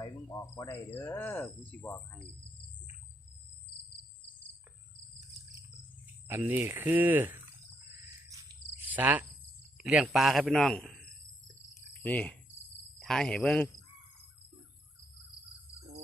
ไปมึงออกบ่ได้เด้อกูสิบอกให้ อันนี้คือสระเลี้ยงปลาครับพี่น้อง นี่ท้ายให้เบิ้งโอ้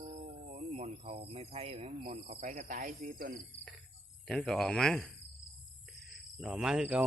มันหมนเขาไม่ไพ่แม่งหมนเขาไปก็ตายซื้อตัวนึงฉันก็ออกมาออกมาคือเก่า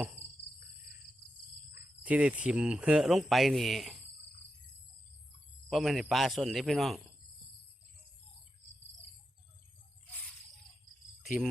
ที่ได้ทิมเหือะลงไปนี่ เพราะมันในปลาส้นเด้พี่น้องทิม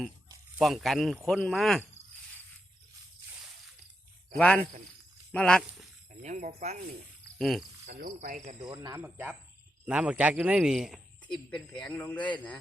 ป้องกันคนมาวานมาลักกันยังบ่ฟังนี่อืมกันลงไปก็โดนน้ำบักจับ น้ำออกจากอยู่ในนี่ทิ่มเป็นแผงลงเลยนะ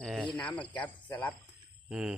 เออตีน้ำบักจับสลับอืม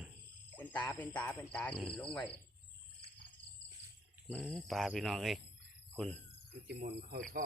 เป็นตาเป็นตาเป็นตาทิ่มลงไว้มาปลาพี่น้องเอ้ยคุณมันจะหมนเข้าท่อ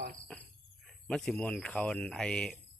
มันสิมวนเขาอันไอ้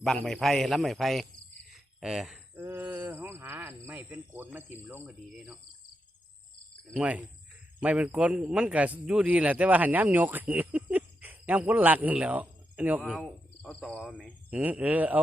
บังไม้ไผ่ลำไม้ไผ่เออ เออเฮาหาอันไม่เป็นโกนมาทิ่มลงก็ดีเลยเนาะไม่ ไม่เป็นกลมันก็อยู่ดีแหละแต่ว่าหันย้ำยก ย้ำคนหลักนั่นแหล้วยกเอาเอาต่อไหมอืมเออเอา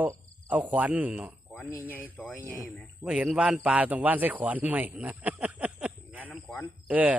เอาขวานเนาะขอนใหญ่ๆต่อยใหญ่ไหมว่าเห็นว่านปลาต้องว่านใส่ขวานไหมนะงานน้ำขอนเออ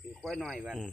คือค่อยหน่อยวันอืม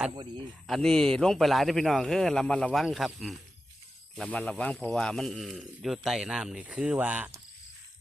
ตาบ่ดีอันนี้ลงไปหลายเด้อพี่น้องคือระมัดระวังครับอืมระมัดระวังเพราะว่ามันอืมอยู่ใต้น้ำนี่คือว่า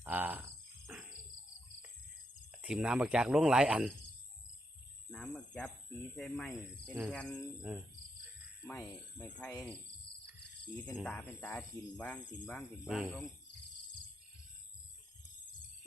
อ่าทีมน้ำบักจากลงหลายอัน น้ำมันจับปีใส่ไม้เป็นอืมแผ่นเออไม้ไม้ไผ่นี่ปีเป็นอืมตาเป็นตาทิ่มบ้างทิ่มบ้างทิ่มบ้างอืมลง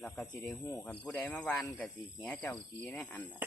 แล้วก็สิได้หู้กันผู้ใดมาวานก็สิแหเจ้าจีในหันล่ะ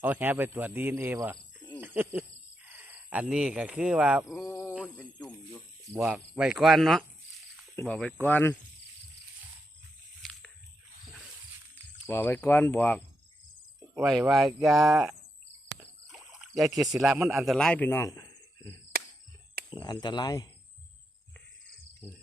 เอาแหไปตรวจดีเอ็นเอบ่อืมอันนี้ก็คือว่าโอ้ยเป็นจุ่มอยู่บอกไว้ก่อนเนาะบอกไว้ก่อนบอกไว้ก่อนบอกไว้ว่าอย่าอย่าเฉียดศิลามันอันตรายพี่น้องอืมมันอันตรายอืม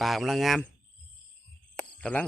ปลากำลังงามกำลัง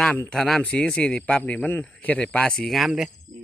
น้ำถ้าน้ำสีสีนี่ปั๊บนี่มันเฮ็ดให้ปลาสีงามเด้อื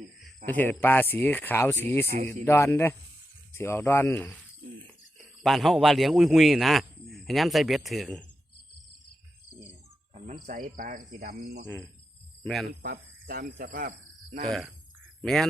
มมันเฮ็ดให้ปลาสีขาวสีสีดอนเด้สีออกดอนอืม บ้านเฮาว่าเลี้ยงอุ้ยหุยนะอืม พยายามใส่เบ็ดถึงนี่คันมันใสปลาก็สีดำบ่อืมแม่นมันปรับตามสภาพน้เออแม่น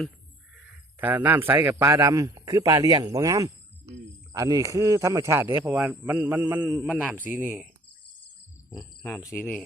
ถ้าน้ำใสกับปลาดำคือปลาเลี้ยงบ่งามำอืมอันนี้คือธรรมชาติเด้เพราะว่ามันมันมันมันน้ำสีนี่อืมน้ำสีนี่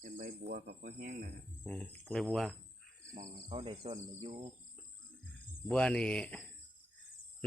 เป็นใบบัวเขาก็แห้งเลยนะอืมใบบัว มองให้เขาได้ส้นได้อยู่บัวนี่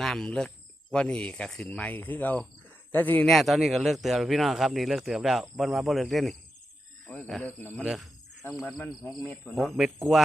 น้ำเลิกกว่านี่ก็ขึ้นใหม่คือเราแต่ทีนี้เนี่ยตอนนี้ก็เลิกเตือนพี่น้องครับนี่เลิกเตือนแล้วบนว่าบ่เลิกเด้นี่โอ้ยก็เลิกนะมันเลิกตั้งหมดมันหกเมตรพุ่นหเนาะกเม็ดกว่า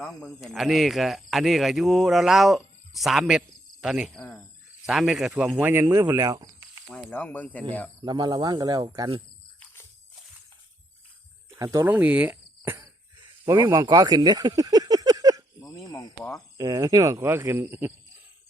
ลองเบิ่งเส้นอันนี้ก็อันนี้ก็อยู่ราวๆสามเม็ดตอนนี้เออสามเม็ดก็ท่วมหัวเย็นมือพุ่นแล้วไม่ลองเบิ่งเสร็จแล้วเรามาระวังกันแล้วกันหันตัวลงนี่ ว่ามีหมองกอขึ้นเด้อบ่มีหมองกอเออมีหมองกอขึ้น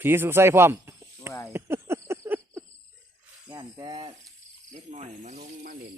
ผีสุกใส่พร้อมไว้ย่านแต่เล็กน้อยมาลงมาเล่น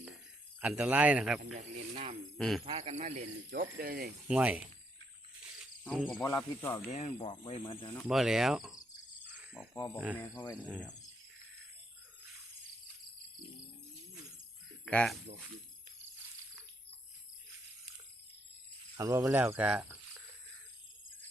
อันตรายนะครับกันอยากเล่นน้อืมำพากันมาเล่นจบเลยเลยง่อยเอาก็บ่รับผิดชอบเด้มันบอกไว้เหมือนกันเนาะบ่แล้ว บอกพ่อบอกแม่เขาไว้เหมือนแล้วกะ อันว่าไปแล้วกะ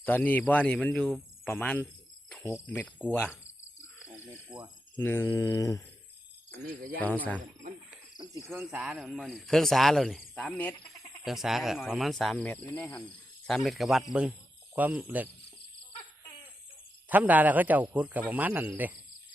ตอนนี้บ่อนี่มันอยู่ประมาณหกเม็ดกว่าออกไม่กลัวหนึ่งอันนี้ก็ย่างสองสามมันมันสิเครื่องสาเนี่ยมันบ่นี่เครื่องสาแล้วนี่สามเมตรเครื่องสาก็ประมาณสามเม็ดอยู่ในหันสามเม็ดกับวัดเบิ้งความเล็กธรรมดาแล้วเขาเจ้าขุดกับประมาณนั้นเด้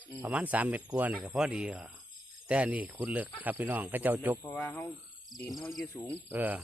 อืมประมาณสามเม็ดกว่านี่ก็พอดีอะแต่อันนี่ขุดเลิกครับพี่น้องเขาเจ้าจกเพราะว่าเขาดินเขาอยู่สูง เออ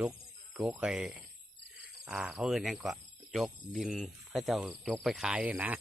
จก จกไอ้อ่า เขาเอินหยังก็จกดินเขาเจ้าจกไปขายนะ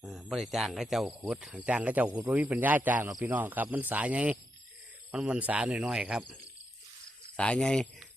เออไม่ได้จ้างเขาเจ้าขุดจ้างเขาเจ้าขุดเพราะมีปัญญาจ้างหรอกพี่น้องครับ มันสายไงมันมันสาหน่อยๆครับ สายไง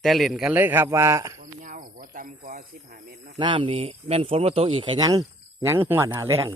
แต่เล่นกันเลยครับว่าความยาวหัวต่ำกว่าสิบห้าเมตรเนาะน้ำนี่แม่นฝนมาตกอีกก็ยังยังหอดหนาแรง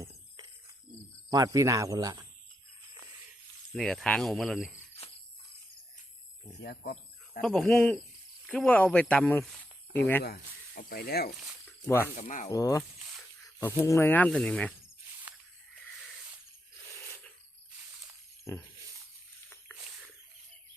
หอดปีหนาคนละนี่ก็ทางออกมาแล้วนี่เสียกบเขาบอกฮุ้ง คือว่าเอาไปตำนี่ไหมเอาตัวเอาไปแล้วบ่ตั้งกับมาเอาโอ้บอกฮุ้งเลยงามตัวนี้ไหม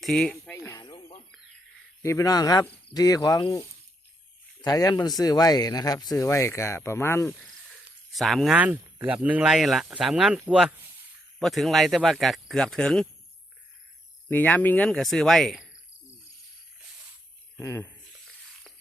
ที่แม่นไผหญ้าลงบ่นี่พี่น้องครับ ที่ของสายันเป็นซื้อไว้นะครับ ซื้อไว้ก็ประมาณสามงานเกือบหนึ่งไรละสามงานกลัวาพอถึงไรแต่ว่าก็เกือบถึง นี่ยามมีเงินก็ซื้อไว้อืม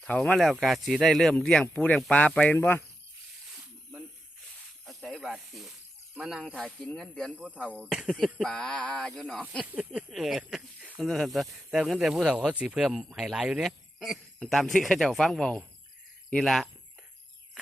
เถามาแล้วก็สีได้เริ่มเลี้ยงปูเลี้ยงปลาไปเห็นบ่มันอาศัยบาดสิมานั่งถ่ายกินเงินเดือนผู้เฒ่าติดปลาอยู่หนองเออมันต้องแต่แต่เงินแต่ผู้เฒ่าเขาสีเพิ่มให้หลายอยู่เนี่ยมันตามที่เขาเจ้าฟังเบานี่ละ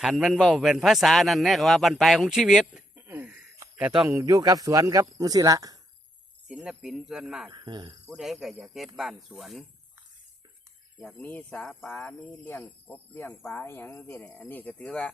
ขันมันเบาเป็นภาษานั่นแน่ก็ว่าบรรปลายของชีวิตอืมก็ต้องอยู่กับสวนครับมุสิละศิลปินส่วนมากเออผู้ใดก็อยากเฮ็ดบ้านสวน อยากมีสาปลามีเลี้ยงกบเลี้ยงปลาอหย่างที่นี่อันนี้ก็ถือว่า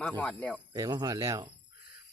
มาหอดแล้วเออมาหอดแล้ว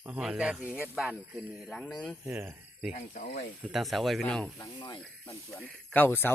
มาหอดแต่แล้วสิเฮ็ดบ้านขึ้นนี่หลังหนึงเออนี่ตั้งเสาไว้มันตั้งเสาไว้พี่น้องบ้หลังน้อยบ้านสวนเก้าเสา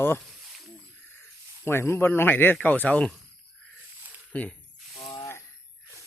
ห่วยมันบนหน่อยเด้อเก้าเสานี่พอ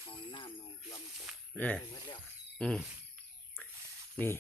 ห้องน้ำห้องรวมก็เออหมดแล้วอืมนี่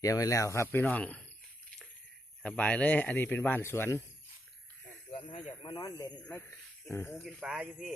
เดี๋ยวไว้แล้วครับพี่น้อง สบายเลย อันนี้เป็นบ้านสวน บ้านสวนเขาอยากมานอนเล่นไมากินอืมปูกินปลาอยู่พี่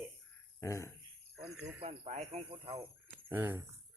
เออคนถูกบ้นปลายของผู้เฒ่า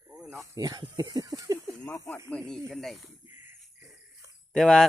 โอ้ยเนาะมาหอดมื้อนี้จนได้แต่ว่า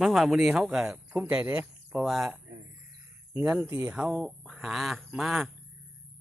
มาหอดมือนี้เขาก็ภูมิใจเด้เพราะว่าเงินที่เขาหามา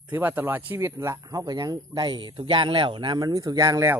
ถือว่าตลอดชีวิตละเขาก็ยังได้ทุกอย่างแล้วนะ มันมีทุกอย่างแล้ว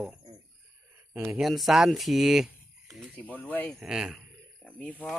เฮียนซานทีถึงสิบรวยอ่า มีพ่อ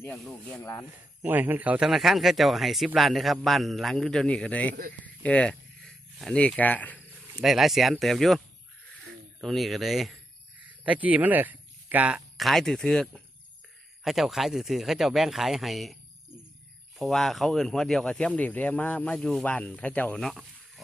เลี้ยงลูกเลี้ยงหลานโอ้ยมันเขาธนาคารเขาเจะให้สิบล้านนะครับบ้านหลังอยู่เดียวนี้ก็เลยเอออันนี้ก็ได้หลายแสนเติบอยู่ตรงนี้ก็เลยแตะกี้มันก็กะขายถือถือๆเขาเจ้าขายถือถือๆเขาเจ้าแบ่งขายให้เพราะว่าเขาเอื่นหัวเดียวกับเทียมดีบเดียมามาอยู่บ้านเขาเจ้าเนาะ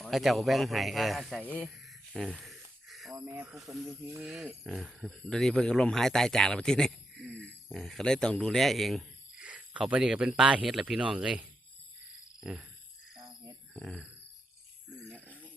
เขาเจ้าก็แบ่งให้เอออาศัยเออ พ่อแม่ผู้คนอยู่พี่ เออเดี๋ยวนี้เพิ่งก็ลมหายตายจากแล้วที่นี่อืมเออ ก็เลยต้องดูแลเอง เขาไปนี่ก็เป็นป้าเห็ดแหละพี่น้องเลยตาเฮ็ดเออนี่เนี่ยโอ้ย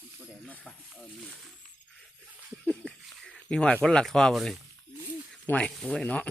มีผู้ใดมาปักเออนี่มีหอยคนหลักทอบ่เลยหอยโอ้ยเนาะ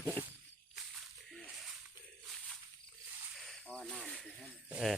พ่อน้ำสิให้เออ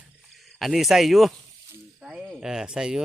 อันนี้ใส่อยู่อันใส่เออใส่อยู่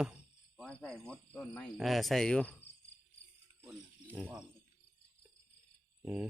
พอใส่หดต้นไม้เออใส่อยู่คนอืม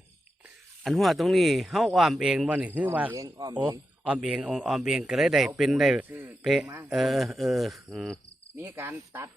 อ้อมอืมอันหัวตรงนี้เฮาอ้อมเองบ่นี่คือว่าอ้อมเองอ้อมโอ้เองอ้อมเองอ้อมอ้อมเองก็เลยได้เป็นได้ซื้อเป๊ะมาเออเออเออมีการตัด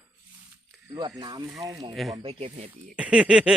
ลวดน้ำเฮาหมองเออผมไปเก็บเห็ดอีก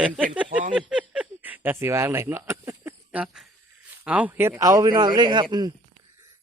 เป็นเป็นคลองก็สิวางไหนเนาะเอาเอาเฮ็ดเอาพี่น้องเลยครับอืม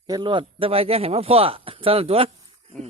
เฮ็ดรวดสบายใจให้มาพ่อเท่านั้นตัวอืม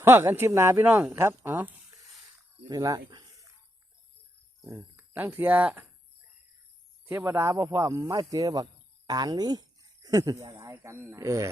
พ่อกันชิมนาพี่น้องครับ เอานี่ละอืมตั้งเทีย เทวดาบ่พร้อมมาเจอบักอ่างนี้ อย่าร้ายกันนะ เออ